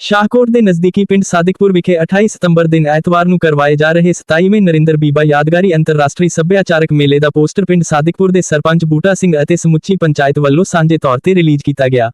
ਸ਼ਾਹਕੋਟ ਦੇ ਨਜ਼ਦੀਕੀ ਪਿੰਡ ਸਾਦਿਕਪੁਰ ਵਿਖੇ 28 ਸਤੰਬਰ ਦਿਨ ਐਤਵਾਰ ਨੂੰ ਕਰਵਾਏ ਜਾ ਰਹੇ 27ਵੇਂ ਨਰਿੰਦਰ ਬੀਬਾ ਯਾਦਗਾਰੀ ਅੰਤਰਰਾਸ਼ਟਰੀ ਸੱਭਿਆਚਾਰਕ ਮੇਲੇ ਦਾ ਪੋਸਟਰ ਪਿੰਡ ਸਾਦਿਕਪੁਰ ਦੇ ਸਰਪੰਚ ਬੂਟਾ ਸਿੰਘ ਅਤੇ ਸਮੁੱਚੀ ਪੰਚਾਇਤ ਵੱਲੋਂ ਸਾਂਝੇ ਤੌਰ ਤੇ ਰਿਲੀਜ਼ ਕੀਤਾ ਗਿਆ।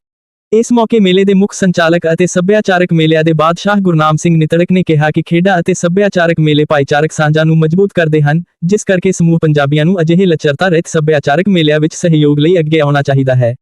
ਇਸ ਮੌਕੇ ਮੇਲੇ ਦੇ ਮੁੱਖ ਸੰਚਾਲਕ ਅਤੇ ਸੱਭਿਆਚਾਰਕ ਮੇਲਿਆਂ ਦੇ ਬਾਦਸ਼ਾਹ ਗੁਰਨਾਮ ਸਿੰਘ ਨਿਤੜਕ ਨੇ ਕਿਹਾ ਕਿ ਖੇਡਾਂ ਅਤੇ ਸੱਭਿਆਚਾਰਕ ਮੇਲੇ ਭਾਈਚਾਰਕ ਸਾਂਝਾਂ ਨੂੰ ਮਜ਼ਬੂਤ ਕਰਦੇ ਹਨ, ਜਿਸ ਕਰਕੇ ਸਮੂਹ ਪੰਜਾਬੀਆਂ ਨੂੰ ਅਜਿਹੇ ਲਚਰਤਾ ਰਹਿਤ ਸੱਭਿਆਚਾਰਕ ਮੇਲਿਆਂ ਵਿੱਚ ਸਹਿਯੋਗ ਲਈ ਅੱਗੇ ਆਉਣਾ ਚਾਹੀਦਾ ਹੈ।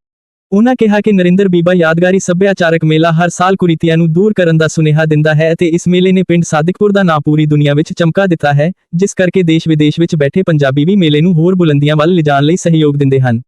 ਉਨ੍ਹਾਂ ਕਿਹਾ ਕਿ ਨਰਿੰਦਰ ਬੀਬਾ ਯਾਦਗਾਰੀ ਸੱਭਿਆਚਾਰਕ ਮੇਲਾ ਹਰ ਸਾਲ ਕੁਰੀਤੀਆਂ ਨੂੰ ਦੂਰ ਕਰਨ ਦਾ ਸੁਨੇਹਾ ਦਿੰਦਾ ਹੈ ਅਤੇ ਇਸ ਮੇਲੇ ਨੇ ਪਿੰਡ ਸਾਦਿਕਪੁਰ ਦਾ ਨਾਂ ਪੂਰੀ ਦੁਨੀਆ ਵਿੱਚ ਚਮਕਾ ਦਿੱਤਾ ਹੈ, ਜਿਸ ਕਰਕੇ ਦੇਸ਼ ਵਿਦੇਸ਼ ਵਿੱਚ ਬੈਠੇ ਪੰਜਾਬੀ ਵੀ ਮੇਲੇ ਨੂੰ ਹੋਰ ਬੁਲੰਦੀਆਂ ਵੱਲ ਲਿਜਾਣ ਲਈ ਸਹਿਯੋਗ ਦਿੰਦੇ ਹਨ।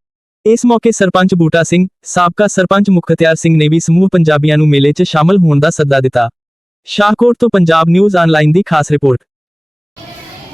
ਇਸ ਮੌਕੇ ਸਰਪੰਚ ਬੂਟਾ ਸਿੰਘ, ਸਾਬਕਾ ਸਰਪੰਚ ਮੁਖਤਿਆਰ ਸਿੰਘ ਨੇ ਵੀ ਸਮੂਹ ਪੰਜਾਬੀਆਂ ਨੂੰ ਮੇਲੇ 'ਚ ਸ਼ਾਮਲ ਹੋਣ ਦਾ ਸੱਦਾ ਦਿੱਤਾ। ਸ਼ਾਹਕੋਟ ਤੋਂ ਪੰਜਾਬ ਨਿਊਜ਼ ਆਨਲਾਈਨ ਦੀ ਖਾਸ ਰਿਪੋਰਟ।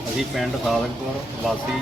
ਅਸੀਂ ਪਿੰਡ ਸਾਦਕਪੁਰ ਵਾਸੀ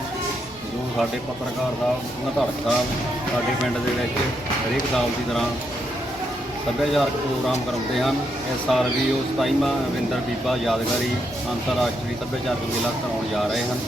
ਜੋ ਸਾਡੇ ਪੱਤਰਕਾਰ ਸਾਹਿਬ ਨਧੜਕ ਸਾਹਿਬ ਸਾਡੇ ਪਿੰਡ ਦੇ ਵਿੱਚ ਹਰੇਕ ਸਾਲ ਦੀ ਤਰ੍ਹਾਂ ਸੱਭਿਆਚਾਰਕ ਪ੍ਰੋਗਰਾਮ ਕਰਾਉਂਦੇ ਹਨ। ਇਸ ਸਾਲ ਵੀ ਉਹ 27ਵਾਂ ਰਵਿੰਦਰ ਬੀਬਾ ਯਾਦਗਾਰੀ ਅੰਤਰਰਾਸ਼ਟਰੀ ਸੱਭਿਆਚਾਰਕ ਮੇਲਾ ਕਰਾਉਣ ਜਾ ਰਹੇ ਹਨ।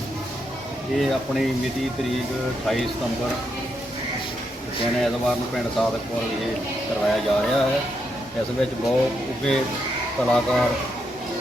ਇਹ ਆਪਣੀ ਮਿਤੀ ਤਰੀਕ 28 ਸਤੰਬਰ, ਦਿਨ ਐਤਵਾਰ ਨੂੰ ਪਿੰਡ ਸਾਦਕਪੁਰ ਵਿਖੇ ਕਰਵਾਇਆ ਜਾ ਰਿਹਾ ਹੈ। ਇਸ ਵਿੱਚ ਬਹੁਤ ਉੱਘੇ ਕਲਾਕਾਰ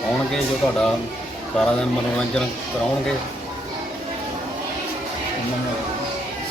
ਆਉਣਗੇ ਜੋ ਤੁਹਾਡਾ ਸਾਰਾ ਦਿਨ ਮਨੋਰੰਜਨ ਕਰਾਉਣਗੇ।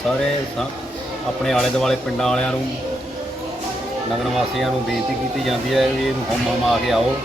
ਸਾਰੇ ਸਾ- ਆਪਣੇ ਆਲੇ ਦੁਆਲੇ ਪਿੰਡਾਂ ਵਾਲਿਆਂ ਨੂੰ, ਨਗਰ ਵਾਸੀਆਂ ਨੂੰ ਬੇਨਤੀ ਕੀਤੀ ਜਾਂਦੀ ਹੈ ਵੀ ਇਹਨੂੰ ਹਮ ਹਮ ਆ ਕੇ ਆਓ।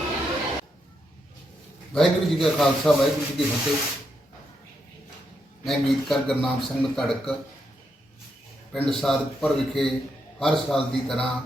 ਵਾਹਿਗੁਰੂ ਜੀ ਕਾ ਖਾਲਸਾ, ਵਾਹਿਗੁਰੂ ਜੀ ਕੀ ਫਤਿਹ। ਮੈਂ ਗੀਤਕਾਰ ਗੁਰਨਾਮ ਸਿੰਘ ਧੜਕ, ਪਿੰਡ ਸਾਦਕਪੁਰ ਵਿਖੇ ਹਰ ਸਾਲ ਦੀ ਤਰ੍ਹਾਂ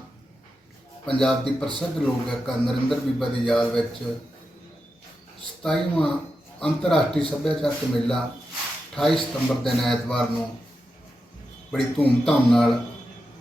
ਪੰਜਾਬ ਦੀ ਪ੍ਰਸਿੱਧ ਲੋਕ ਗਾਇਕਾ ਨਰਿੰਦਰ ਬੀਬਾ ਦੀ ਯਾਦ ਵਿੱਚ 27ਵਾਂ ਅੰਤਰਰਾਸ਼ਟਰੀ ਸੱਭਿਆਚਾਰਕ ਮੇਲਾ 28 ਸਤੰਬਰ ਦਿਨ ਐਤਵਾਰ ਨੂੰ ਬੜੀ ਧੂਮ-ਧਾਮ ਨਾਲ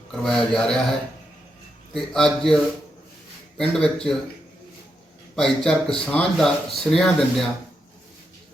ਕਰਵਾਇਆ ਜਾ ਰਿਹਾ ਹੈ ਤੇ ਅੱਜ ਪਿੰਡ ਵਿੱਚ ਭਾਈਚਾਰਕ ਸਾਂਝ ਦਾ ਸੁਨੇਹਾ ਦਿੰਦਿਆਂ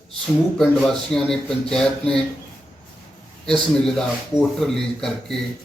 ਸਮੂਹ ਪਿੰਡ ਵਾਸੀਆਂ ਨੇ, ਪੰਚਾਇਤ ਨੇ ਇਸ ਮੇਲੇ ਦਾ ਪੋਸਟਰ ਰਿਲੀਜ਼ ਕਰਕੇ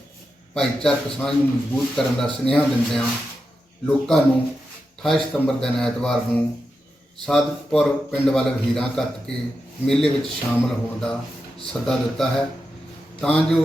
ਭਾਈਚਾਰਕ ਸਾਂਝ ਨੂੰ ਮਜ਼ਬੂਤ ਕਰਨ ਦਾ ਸੁਨੇਹਾ ਦਿੰਦਿਆਂ ਲੋਕਾਂ ਨੂੰ 28 ਸਤੰਬਰ ਦਿਨ ਐਤਵਾਰ ਨੂੰ ਸਾਧਪੁਰ ਪਿੰਡ ਵੱਲ ਵਹੀਰਾਂ ਕੱਤ ਕੇ ਮੇਲੇ ਵਿੱਚ ਸ਼ਾਮਲ ਹੋਣ ਦਾ ਸੱਦਾ ਦਿੱਤਾ ਹੈ। ਤਾਂ ਜੋ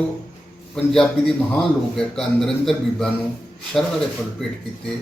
ਪੰਜਾਬੀ ਦੀ ਮਹਾਨ ਲੋਕ ਗਾਇਕਾ ਨਰਿੰਦਰ ਬੀਬਾ ਨੂੰ ਸ਼ਰਧਾ ਦੇ ਫੁੱਲ ਭੇਟ ਕੀਤੇ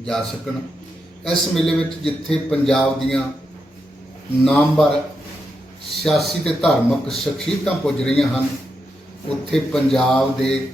ਜਾ ਸਕਣ। ਇਸ ਮੇਲੇ ਵਿੱਚ ਜਿੱਥੇ ਪੰਜਾਬ ਦੀਆਂ ਨਾਮਵਰ ਸਿਆਸੀ ਤੇ ਧਾਰਮਿਕ ਸ਼ਖਸੀਅਤਾਂ ਪੁੱਜ ਰਹੀਆਂ ਹਨ, ਉੱਥੇ ਪੰਜਾਬ ਦੇ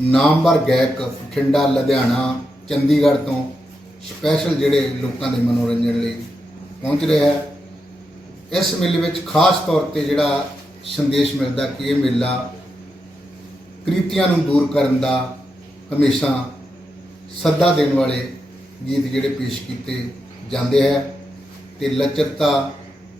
ਨਾਮਵਰ ਗਾਇਕ ਬਠਿੰਡਾ, ਲੁਧਿਆਣਾ, ਚੰਡੀਗੜ੍ਹ ਤੋਂ ਸਪੈਸ਼ਲ ਜਿਹੜੇ ਲੋਕਾਂ ਦੇ ਮਨੋਰੰਜਨ ਲਈ ਪਹੁੰਚ ਰਿਹਾ ਹੈ। ਇਸ ਮੇਲੇ ਵਿੱਚ ਖਾਸ ਤੌਰ ਤੇ ਜਿਹੜਾ ਸੰਦੇਸ਼ ਮਿਲਦਾ ਕਿ ਇਹ ਮੇਲਾ ਕ੍ਰਿਤੀਆਂ ਨੂੰ ਦੂਰ ਕਰਨ ਦਾ ਹਮੇਸ਼ਾ ਸੱਦਾ ਦੇਣ ਵਾਲੇ ਗੀਤ ਜਿਹੜੇ ਪੇਸ਼ ਕੀਤੇ ਜਾਂਦੇ ਹੈ ਤੇ ਲਚਰਤਾ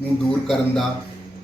ਨੂੰ ਦੂਰ ਕਰਨ ਦਾ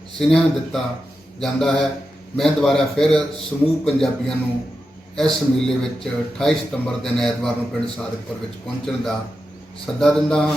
ਸੁਨੇਹਾ ਦਿੱਤਾ ਜਾਂਦਾ ਹੈ। ਮੈਂ ਦੁਬਾਰਾ ਫਿਰ ਸਮੂਹ ਪੰਜਾਬੀਆਂ ਨੂੰ ਇਸ ਮੇਲੇ ਵਿੱਚ 28 ਸਤੰਬਰ ਦਿਨ ਐਤਵਾਰ ਨੂੰ ਪਿੰਡ ਸਾਦਕਪੁਰ ਵਿੱਚ ਪਹੁੰਚਣ ਦਾ ਸੱਦਾ ਦਿੰਦਾ ਹਾਂ।